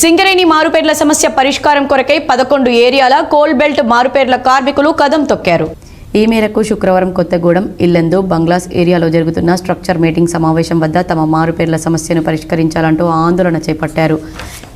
సింగరేణి మారుపేర్ల సమస్య పరిష్కారం కొరకై పదకొండు ఏరియాల కోల్ బెల్ట్ మారుపేర్ల కార్మికులు కదం తొక్కారు. ఈ మేరకు శుక్రవారం కొత్తగూడెం ఇల్లెందు బంగ్లాస్ ఏరియాలో జరుగుతున్న స్ట్రక్చర్ మీటింగ్ సమావేశం వద్ద తమ మారుపేర్ల సమస్యను పరిష్కరించాలంటూ ఆందోళన చేపట్టారు.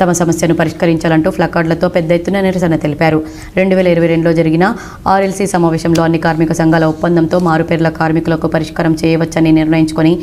తమ సమస్యను పరిష్కరించాలంటూ ఫ్లకార్డులతో పెద్ద ఎత్తున నిరసన తెలిపారు. రెండు వేల ఇరవై రెండులో జరిగిన ఆర్ఎల్సీ సమావేశంలో అన్ని కార్మిక సంఘాల ఒప్పందంతో మారుపేర్ల కార్మికులకు పరిష్కారం చేయవచ్చని నిర్ణయించుకొని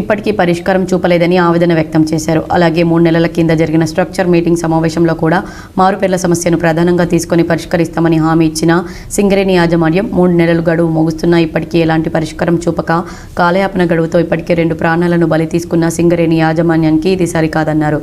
ఇప్పటికీ పరిష్కారం చూపలేదని ఆవేదన వ్యక్తం చేశారు. అలాగే మూడు నెలల కింద జరిగిన స్ట్రక్చర్ మీటింగ్ సమావేశంలో కూడా మారుపేర్ల సమస్యను ప్రధానంగా తీసుకొని పరిష్కరిస్తామని హామీ ఇచ్చిన సింగరేణి యాజమాన్యం మూడు నెలలు గడువు ముగుస్తున్నా ఇప్పటికీ ఎలాంటి పరిష్కారం చూపక కాలయాపన గడువుతో ఇప్పటికే రెండు ప్రాణాలను బలి తీసుకున్న సింగరేణి యాజమాన్యానికి ఇది సరికాదన్నారు.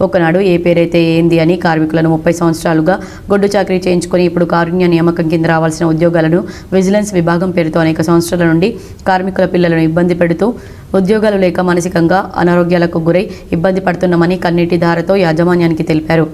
ఒకనాడు ఏ పేరైతే ఏంది అని కార్మికులను ముప్పై సంవత్సరాలుగా గొడ్డు చాకరీ చేయించుకొని ఇప్పుడు కారుణ్య నియామకం కింద రావాల్సిన ఉద్యోగాలను విజిలెన్స్ విభాగం పేరుతో అనేక సంవత్సరాల నుండి కార్మికుల పిల్లలను ఇబ్బంది పెడుతూ ఉద్యోగాలు లేక మానసికంగా అనారోగ్యాలకు గురై ఇబ్బంది పడుతున్నామని కన్నీటి ధారతో యాజమాన్యానికి తెలిపారు.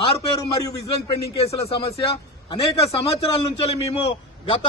మారుపేరు మరియు విజిలెన్స్ పెండింగ్ కేసుల సమస్య అనేక సంవత్సరాల నుంచి మేము గత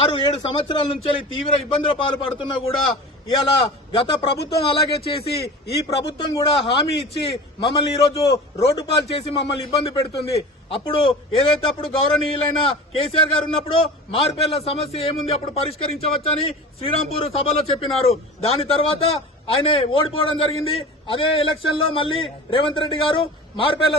ఆరు ఏడు సంవత్సరాల నుంచి తీవ్ర ఇబ్బందుల పాల్పడుతున్నా కూడా ఇవాళ గత ప్రభుత్వం అలాగే చేసి ఈ ప్రభుత్వం కూడా హామీ ఇచ్చి మమ్మల్ని ఈరోజు రోడ్డు పాలు చేసి మమ్మల్ని ఇబ్బంది పెడుతుంది. అప్పుడు ఏదైతే అప్పుడు గౌరవనీయులైన కేసీఆర్ గారు ఉన్నప్పుడు మార్పేర్ల సమస్య ఏముంది అప్పుడు పరిష్కరించవచ్చని శ్రీరాంపూర్ సభలో చెప్పినారు. దాని తర్వాత ఆయన ఓడిపోవడం జరిగింది. అదే ఎలక్షన్లో మళ్ళీ రేవంత్ రెడ్డి గారు మార్పేళ్ళ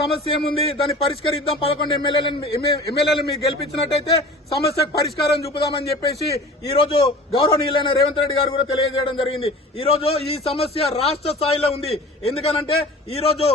సమస్య ఏముంది? దాన్ని పరిష్కరిద్దాం. పదకొండు ఎమ్మెల్యేలను ఎమ్మెల్యేలు మీరు గెలిపించినట్టయితే సమస్యకు పరిష్కారం చూపుదామని చెప్పేసి ఈ రోజు గౌరవనీయులైన రేవంత్ రెడ్డి గారు కూడా తెలియజేయడం జరిగింది. ఈ రోజు ఈ సమస్య రాష్ట్ర స్థాయిలో ఉంది. ఎందుకనంటే ఈ రోజు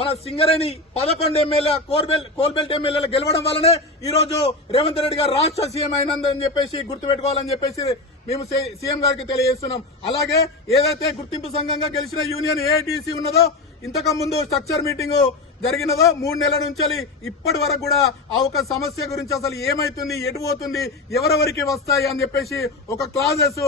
మన సింగరేణి పదకొండు ఎమ్మెల్యే కోర్బెల్ కోల్బెల్ట్ ఎమ్మెల్యేలు గెలవడం వల్లనే ఈ రోజు రేవంత్ రెడ్డి గారు రాష్ట్ర సీఎం అయినందని చెప్పేసి గుర్తుపెట్టుకోవాలని చెప్పేసి మేము సీఎం గారికి తెలియజేస్తున్నాం. అలాగే ఏదైతే గుర్తింపు సంఘంగా గెలిచిన యూనియన్ ఏఐటీసీ ఉన్నదో ఇంతకు ముందు స్ట్రక్చర్ మీటింగ్ జరిగినదో మూడు నెలల నుంచి ఇప్పటి వరకు కూడా ఆ ఒక సమస్య గురించి అసలు ఏమైతుంది ఎటు పోతుంది ఎవరెవరికి వస్తాయి అని చెప్పేసి ఒక క్లాజెస్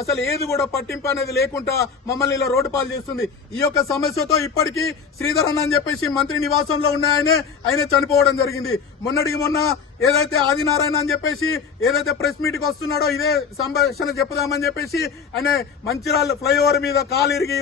అసలు ఏది కూడా పట్టింపు అనేది లేకుండా మమ్మల్ని ఇలా రోడ్డు పాలు చేస్తుంది. ఈ యొక్క సమస్యతో ఇప్పటికీ శ్రీధర్ అని చెప్పేసి మంత్రి నివాసంలో ఉన్న ఆయనే ఆయన చనిపోవడం జరిగింది. మొన్నటికి మొన్న ఏదైతే ఆదినారాయణ అని చెప్పేసి ఏదైతే ప్రెస్ మీట్ వస్తున్నాడో ఇదే సంభాషణ చెప్పుదామని చెప్పేసి ఆయన మంచిరాల్ ఫ్లైఓవర్ మీద కాలు ఇరిగి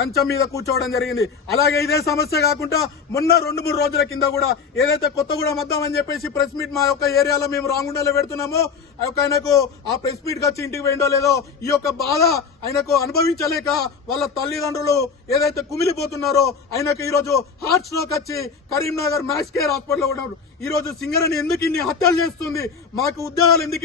మంచం మీద కూర్చోవడం జరిగింది. అలాగే ఇదే సమస్య కాకుండా మొన్న రెండు మూడు రోజుల కింద కూడా ఏదైతే కొత్తగూడెం వద్దామని చెప్పేసి ప్రెస్ మీట్ మా యొక్క ఏరియాలో మేము రాంగుండలో పెడుతున్నామో ఆ యొక్క ఆయనకు ఆ ప్రెస్ మీట్ వచ్చి ఇంటికి పోయిండో లేదో ఈ యొక్క బాధ ఆయనకు అనుభవించలేక వాళ్ళ తల్లిదండ్రులు ఏదైతే కుమిలిపోతున్నారో ఆయనకు ఈరోజు హార్ట్ స్ట్రోక్ వచ్చి కరీంనగర్ మ్యాక్స్ కేర్ హాస్పిటల్లో ఉన్నాడు ఈ రోజు సింగరేణి ఎందుకు ఇన్ని హత్యలు చేస్తుంది? మాకు ఉద్యోగాలు ఎందుకు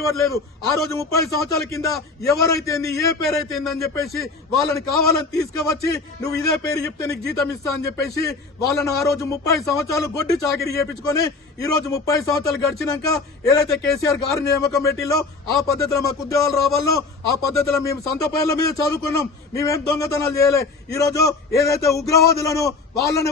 ఇవ్వట్లేదు? ఆ రోజు ముప్పై సంవత్సరాల కింద ఎవరైతేంది ఏ పేరైతేంది అని చెప్పేసి వాళ్ళని కావాలని తీసుకువచ్చి నువ్వు ఇదే పేరు చెప్తే నీకు జీతం ఇస్తా అని చెప్పేసి వాళ్ళని ఆ రోజు ముప్పై సంవత్సరాలు గొడ్డి చాకిరి చేపించుకొని ఈ రోజు ముప్పై సంవత్సరాలు గడిచినాక ఏదైతే కేసీఆర్ గారు నియామకం పెట్టిలో ఆ పద్ధతిలో మాకు ఉద్యోగాలు రావాలనో ఆ పద్ధతిలో మేము సంత మీద చదువుకున్నాం. మేమేం దొంగతనాలు చేయలే. ఈ రోజు ఏదైతే ఉగ్రవాదులను వాళ్ళని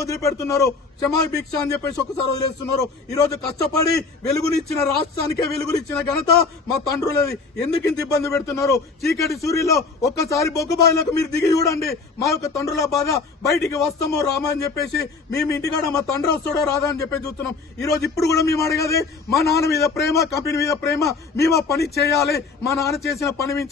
వదిలిపెడుతున్నారు. క్షమా భిక్ష అని చెప్పేసి ఒకసారి వదిలేస్తున్నారు. ఈ రోజు కష్టపడి వెలుగునిచ్చిన రాష్ట్రానికే వెలుగునిచ్చిన ఘనత మా తండ్రులది. ఎందుకు ఇంత ఇబ్బంది పెడుతున్నారు? చీకటి సూర్యులో ఒక్కసారి బొగ్గుబాయిలకు మీరు దిగి చూడండి. మా యొక్క తండ్రుల బాధ బయటికి వస్తామో రామా అని చెప్పేసి మేము ఇంటికాడ మా తండ్రి వస్తాడో రాదా అని చెప్పేసి చూస్తున్నాం. ఈ రోజు ఇప్పుడు కూడా మేము అడగదే మా నాన్న మీద ప్రేమ కంపెనీ మీద ప్రేమ మేము పని చేయాలి మా నాన్న చేసిన పని మేము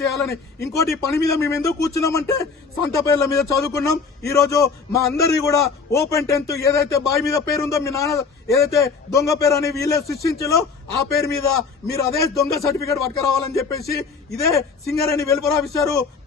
చేయాలని. ఇంకోటి పని మీద మేము ఎందుకు కూర్చున్నామంటే సొంత పేర్ల మీద చదువుకున్నాం. ఈ రోజు మా అందరిది కూడా ఓపెన్ టెన్త్ ఏదైతే బాయ్ మీద పేరు ఉందో మీ నాన్న ఏదైతే దొంగ పేరు అని వీళ్ళే సృష్టించాలో ఆ పేరు మీద మీరు అదే దొంగ సర్టిఫికేట్ పట్టుకురావాలని చెప్పేసి ఇదే సింగరేణి వెలుపల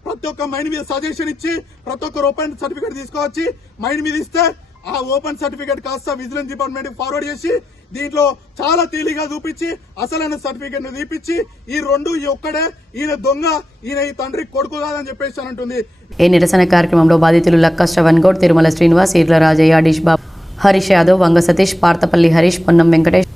ప్రతి ఒక్క మైండ్ మీద సజెషన్ ఇచ్చి ప్రతి ఒక్కరు ఓపెన్ సర్టిఫికేట్ తీసుకొచ్చి మైండ్ మీద ఇస్తే ఆ ఓపెన్ సర్టిఫికేట్ కాస్త విజిలెన్స్ డిపార్ట్మెంట్ ఫార్వర్డ్ చేసి దీంట్లో చాలా తేలిగా చూపించి అసలైన సర్టిఫికేట్ను తీపిచ్చి ఈ రెండు ఒక్కడే ఈయన దొంగ ఈయన ఈ తండ్రి కొడుకు కాదని చెప్పేసి అంటుంది. ఈ నిరసన కార్యక్రమంలో బాధితులు లక్క శ్రవణ్ గౌడ్ తిరుమల శ్రీనివాస్ ఈర్ల రాజయ్య డిష్ బాబు హరీష్ యాదవ్ వంగ సతీష్ పార్తపల్లి హరీష్ పొన్నం వెంకటేష్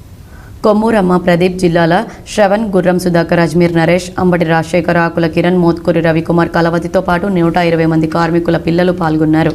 కొమ్మూరమ్మ ప్రదీప్ జిల్లాల శ్రవణ్ గుర్రం సుధాకర్ అజ్మీర్ నరేష్ అంబటి రాజశేఖర్ ఆకుల కిరణ్ మోత్కూరి రవికుమార్ కలవతితో పాటు నూట ఇరవై మంది కార్మికుల పిల్లలు పాల్గొన్నారు.